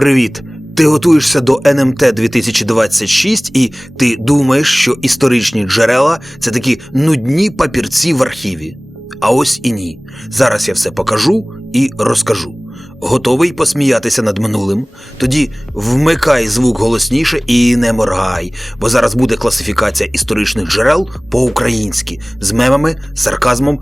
Привіт! Ти готуєшся до НМТ 2026 і ти думаєш, що історичні джерела це такі нудні папірці в архіві. А ось і ні. Зараз я все покажу і розкажу. Готовий посміятися над минулим? Тоді вмикай звук голосніше і не моргай, бо зараз буде класифікація історичних джерел по-українськи з мемами, сарказмом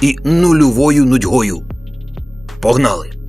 і нульовою нудьгою. Погнали!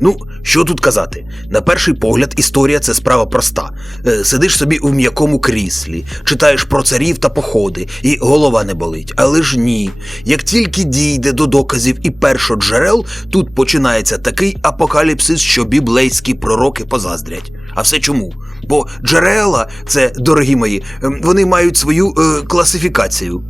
Ну, що тут казати? На перший погляд, історія це справа проста. Е, Сидиш собі у м'якому кріслі, читаєш про царів та походи, і голова не болить. Але ж ні. Як тільки дійде до доказів і першоджерел, тут починається такий апокаліпсис, що біблейські пророки позаздрять. А все чому? Бо джерела, це, дорогі мої, ем, вони мають свою е, класифікацію.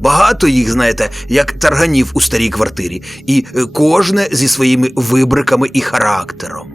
Багато їх, знаєте, як тарганів у старій квартирі, і е, кожне зі своїми вибриками і характером.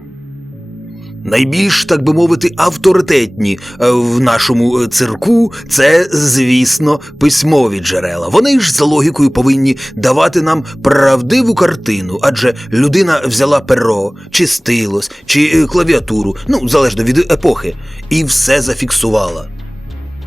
Найбільш, так би мовити, авторитетні е, в нашому е, цирку це, звісно, письмові джерела. Вони ж за логікою повинні давати нам правдиву картину, адже людина взяла перо, чи стилус, чи клавіатуру, ну, залежно від епохи, і все зафіксувала.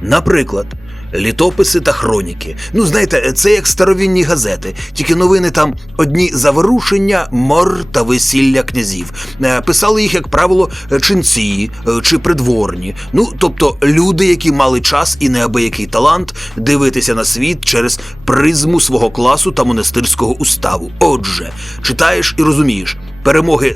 Наприклад, літописи та хроніки. Ну, знаєте, це як старовинні газети, тільки новини там одні заворушення, мор та весілля князів. Е, Писали їх, як правило, ченці е, чи придворні. Ну, тобто люди, які мали час і неабиякий талант дивитися на світ через призму свого класу та монастирського уставу. Отже, читаєш і розумієш. Перемоги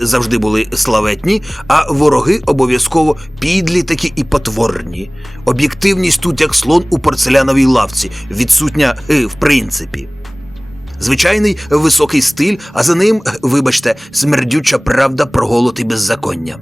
завжди були славетні, а вороги обов'язково підлі такі і потворні. Об'єктивність тут як слон у порцеляновій лавці, відсутня е, в принципі. Звичайний високий стиль, а за ним, вибачте, смердюча правда про голод і беззаконня.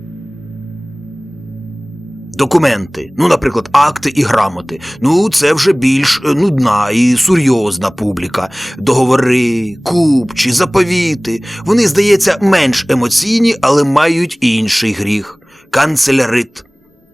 Документи, ну, наприклад, акти і грамоти. Ну, це вже більш е, нудна і серйозна публіка. Договори, купчі, заповіти. Вони, здається, менш емоційні, але мають інший гріх канцелярит.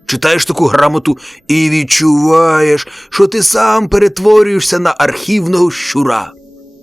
Читаєш таку грамоту і відчуваєш, що ти сам перетворюєшся на архівного щура.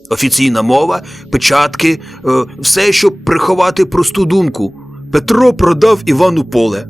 Офіційна мова, печатки, е, все, щоб приховати просту думку. Петро продав Івану поле.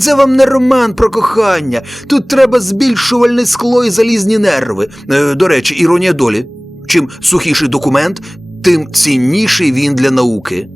Це вам не роман про кохання. Тут треба збільшувальне скло і залізні нерви. Е, До речі, іронія долі. Чим сухіший документ, тим цінніший він для науки.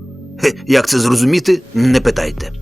Як це зрозуміти, не питайте.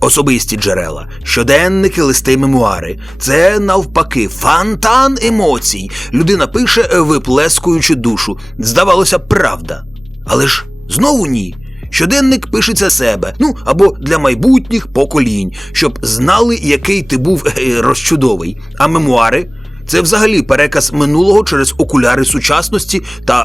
Особисті джерела, щоденники, листи, мемуари. Це навпаки фонтан емоцій. Людина пише, виплескуючи душу. Здавалося, правда. Але ж знову ні. Щоденник пишеться себе, ну або для майбутніх поколінь, щоб знали, який ти був е, розчудовий. А мемуари це взагалі переказ минулого через окуляри сучасності та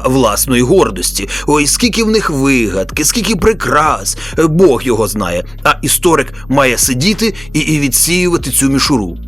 власної гордості. Ой, скільки в них вигадки, скільки прикрас, е, Бог його знає. А історик має сидіти і, відсіювати цю мішуру.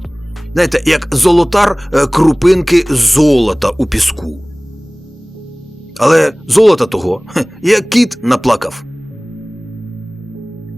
Знаєте, як золотар е, крупинки золота у піску. Але золота того, як кіт наплакав.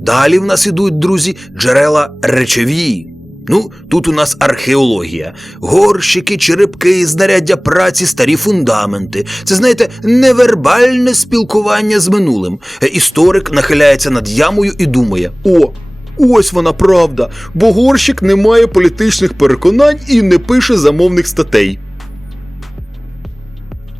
Далі в нас ідуть, друзі, джерела речові. Ну, тут у нас археологія, горщики, черепки, знаряддя праці, старі фундаменти. Це, знаєте, невербальне спілкування з минулим. Історик нахиляється над ямою і думає: о, ось вона правда, бо горщик не має політичних переконань і не пише замовних статей.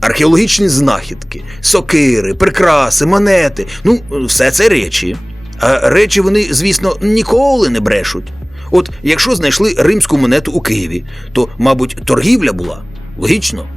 Археологічні знахідки, сокири, прикраси, монети ну, все це речі. А речі вони, звісно, ніколи не брешуть. От якщо знайшли римську монету у Києві, то, мабуть, торгівля була. Логічно?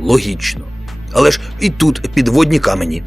Логічно. Але ж і тут підводні камені.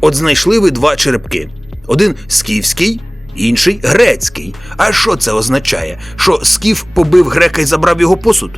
От знайшли ви два черепки: один скіфський, інший грецький. А що це означає? Що скіф побив грека і забрав його посуд?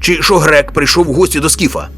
Чи що грек прийшов в гості до скіфа?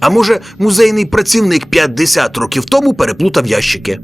А може, музейний працівник 50 років тому переплутав ящики?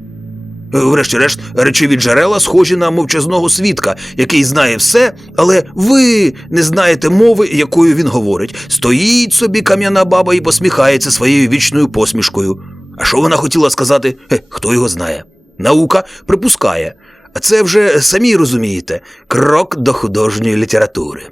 Е, Врешті-решт, речові джерела схожі на мовчазного свідка, який знає все, але ви не знаєте мови, якою він говорить. Стоїть собі кам'яна баба і посміхається своєю вічною посмішкою. А що вона хотіла сказати? Е, хто його знає? Наука припускає. А це вже самі розумієте крок до художньої літератури.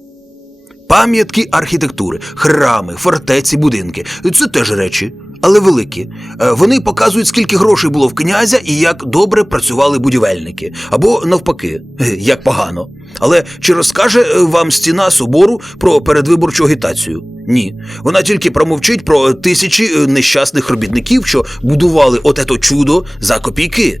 Пам'ятки архітектури, храми, фортеці, будинки це теж речі. Але великі. Е, Вони показують, скільки грошей було в князя і як добре працювали будівельники, або навпаки, е, як погано. Але чи розкаже е, вам стіна собору про передвиборчу агітацію? Ні. Вона тільки промовчить про тисячі нещасних робітників, що будували отето чудо за копійки.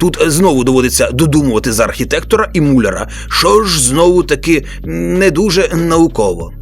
Тут знову доводиться додумувати за архітектора і муляра, що ж знову таки не дуже науково.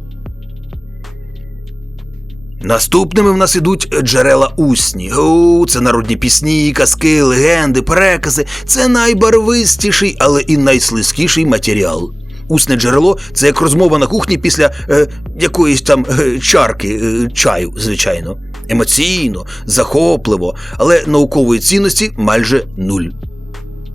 Наступними в нас ідуть джерела усні. О, це народні пісні, казки, легенди, перекази. Це найбарвистіший, але і найслизькіший матеріал. Усне джерело це як розмова на кухні після е, якоїсь там е, чарки е, чаю, звичайно. Емоційно, захопливо, але наукової цінності майже нуль.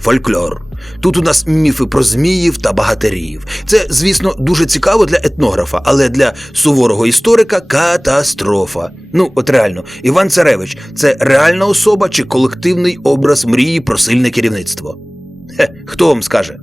Фольклор. Тут у нас міфи про зміїв та багатирів. Це, звісно, дуже цікаво для етнографа, але для суворого історика катастрофа. Ну, от реально, Іван Царевич це реальна особа чи колективний образ мрії про сильне керівництво? Хе, хто вам скаже?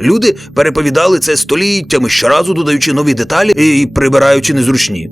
Люди переповідали це століттями, щоразу додаючи нові деталі і прибираючи незручні.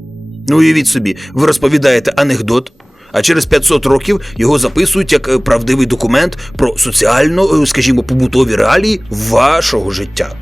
Ну, уявіть собі, ви розповідаєте анекдот, а через 500 років його записують як е, правдивий документ про соціально, е, скажімо, побутові реалії вашого життя.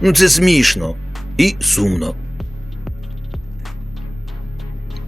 Ну, це смішно і сумно.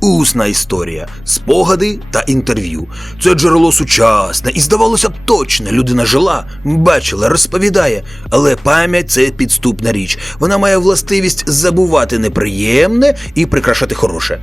Усна історія, спогади та інтерв'ю. Це джерело сучасне і, здавалося б, точне. Людина жила, бачила, розповідає. Але пам'ять це підступна річ. Вона має властивість забувати неприємне і прикрашати хороше.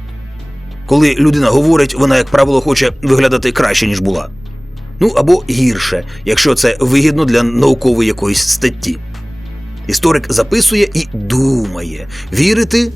Коли людина говорить, вона, як правило, хоче виглядати краще, ніж була. Ну або гірше, якщо це вигідно для наукової якоїсь статті. Історик записує і думає, вірити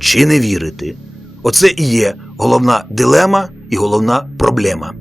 чи не вірити. Оце і є головна дилема і головна проблема.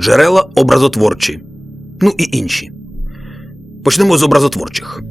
Джерела образотворчі. Ну і інші. Почнемо з образотворчих.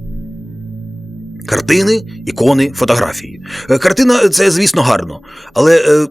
Картини, ікони, фотографії. Е, Картина це, звісно, гарно, але е,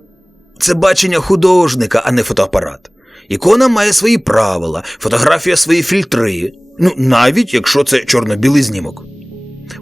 це бачення художника, а не фотоапарат. Ікона має свої правила, фотографія свої фільтри. Ну, навіть якщо це чорно-білий знімок.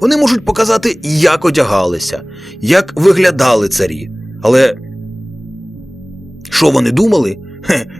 Вони можуть показати, як одягалися, як виглядали царі. Але що вони думали,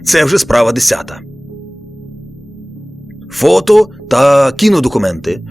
це вже справа десята. Фото та кінодокументи, е,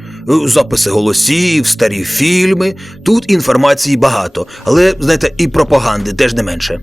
записи голосів, старі фільми. Тут інформації багато, але, знаєте, і пропаганди теж не менше.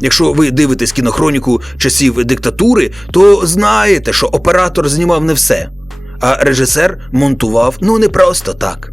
Якщо ви дивитесь кінохроніку часів диктатури, то знаєте, що оператор знімав не все, а режисер монтував ну не просто так.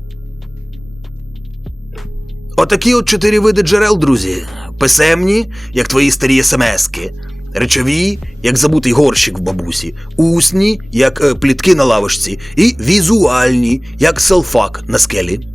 Отакі от чотири види джерел, друзі. Писемні, як твої старі смски. Речові, як забутий горщик в бабусі, усні, як е, плітки на лавочці, і візуальні, як селфак на скелі.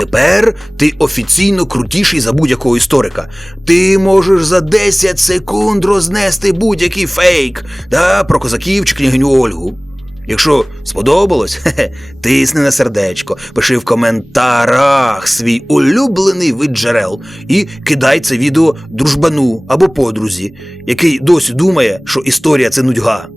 Тепер ти офіційно крутіший за будь-якого історика. Ти можеш за 10 секунд рознести будь-який фейк да, про козаків чи княгиню Ольгу. Якщо сподобалось, тисни на сердечко, пиши в коментарах свій улюблений вид джерел і кидай це відео дружбану або подрузі, який досі думає, що історія це нудьга.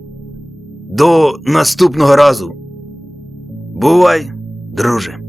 До наступного разу. Бувай, друже.